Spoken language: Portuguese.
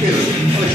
Beleza,